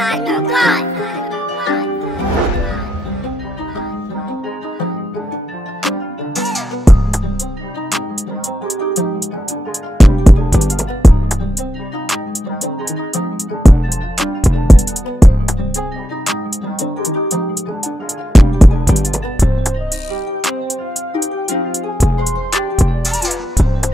not know.